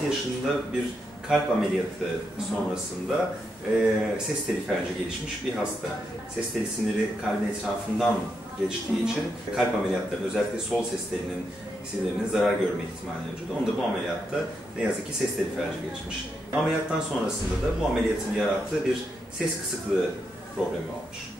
6 yaşında bir kalp ameliyatı sonrasında e, ses teli felci gelişmiş bir hasta. Ses teli siniri kalbin etrafından geçtiği için kalp ameliyatlarının özellikle sol ses telinin sinirlerinin zarar görme ihtimali mevcut. Onda bu ameliyatta ne yazık ki ses teli felci gelişmiş. Ameliyattan sonrasında da bu ameliyatın yarattığı bir ses kısıklığı problemi olmuş.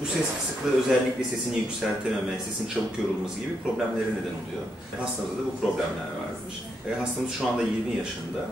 Bu ses kısıklığı özellikle sesini yükseltememe, sesin çabuk yorulması gibi problemlere neden oluyor. Hastamızda da bu problemler varmış. E, hastamız şu anda 20 yaşında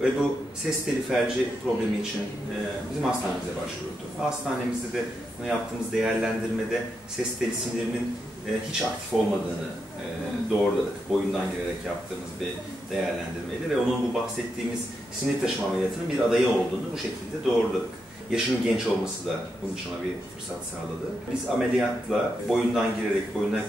ve bu ses teli felci problemi için e, bizim hastanemize başvurdu. Hastanemizde de bunu yaptığımız değerlendirmede ses teli sinirinin e, hiç aktif olmadığını e, doğruladık. Boyundan girerek yaptığımız bir değerlendirmeydi ve onun bu bahsettiğimiz sinir taşıma ameliyatının bir adayı olduğunu bu şekilde doğruladık. Yaşının genç olması da bunun için ona bir fırsat sağladı. Biz ameliyatla boyundan girerek, boyundan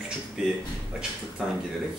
küçük bir açıklıktan girerek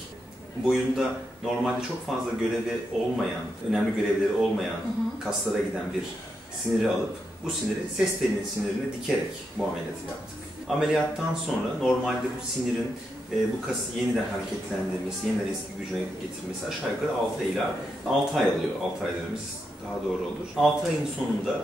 boyunda normalde çok fazla görevi olmayan, önemli görevleri olmayan hı hı. kaslara giden bir siniri alıp bu siniri ses telinin sinirine dikerek bu ameliyatı yaptık. Ameliyattan sonra normalde bu sinirin e, bu kası yeniden hareketlendirmesi, yeniden eski gücüne getirmesi aşağı yukarı 6 ila 6 ay alıyor. 6 ay dememiz daha doğru olur. 6 ayın sonunda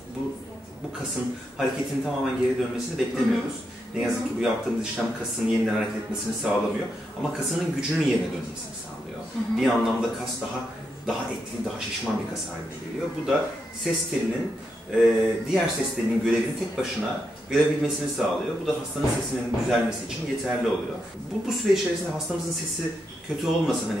bu bu kasın hareketinin tamamen geri dönmesini beklemiyoruz. Ne yazık ki bu yaptığımız işlem kasın yeniden hareket etmesini sağlamıyor. Ama kasının gücünün yerine dönmesini sağlıyor. Bir anlamda kas daha daha etli, daha şişman bir kas haline geliyor. Bu da ses telinin e, diğer ses telinin görevini tek başına görebilmesini sağlıyor. Bu da hastanın sesinin düzelmesi için yeterli oluyor. Bu, bu süre içerisinde hastamızın sesi kötü olmasın, hani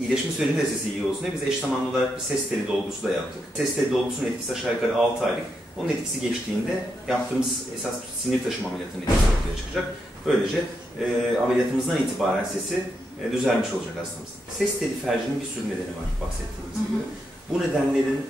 iyileşme sürecinde sesi iyi olsun diye biz eş zamanlı olarak bir ses teli dolgusu da yaptık. Ses teli dolgusunun etkisi aşağı yukarı 6 aylık. Onun etkisi geçtiğinde yaptığımız esas sinir taşıma ameliyatının etkisi ortaya çıkacak. Böylece e, ameliyatımızdan itibaren sesi e, düzelmiş olacak hastamız. Ses teli felcinin bir sürü nedeni var bahsettiğimiz gibi. Bu nedenlerin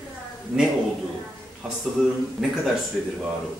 ne olduğu, hastalığın ne kadar süredir var olduğu,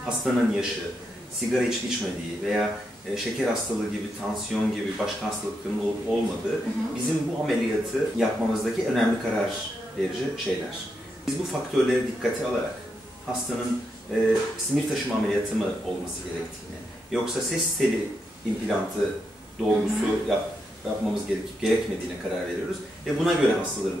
hastanın yaşı, sigara içip içmediği veya e, şeker hastalığı gibi, tansiyon gibi başka hastalıkların olup olmadığı bizim bu ameliyatı yapmamızdaki önemli karar verici şeyler. Biz bu faktörleri dikkate alarak hastanın e, sinir taşıma ameliyatı mı olması gerektiğini, yoksa ses teli implantı dolgusu yap, yapmamız gerekip gerekmediğine karar veriyoruz ve buna göre hastaların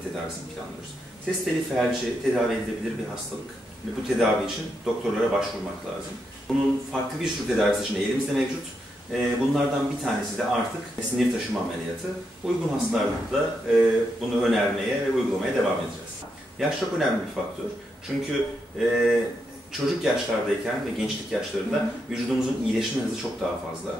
tedavisini planlıyoruz. Ses teli felci tedavi edilebilir bir hastalık ve bu tedavi için doktorlara başvurmak lazım. Bunun farklı bir sürü tedavisi için elimizde mevcut. E, bunlardan bir tanesi de artık sinir taşıma ameliyatı. Uygun hastalarda e, bunu önermeye ve uygulamaya devam edeceğiz. Yaş çok önemli bir faktör. Çünkü e, çocuk yaşlardayken ve gençlik yaşlarında vücudumuzun iyileşme hızı çok daha fazla.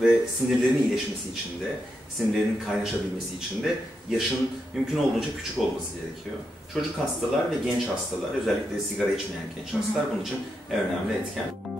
Ve sinirlerin iyileşmesi için de, sinirlerin kaynaşabilmesi için de yaşın mümkün olduğunca küçük olması gerekiyor. Çocuk hastalar ve genç hastalar, özellikle sigara içmeyen genç hastalar bunun için en önemli etken.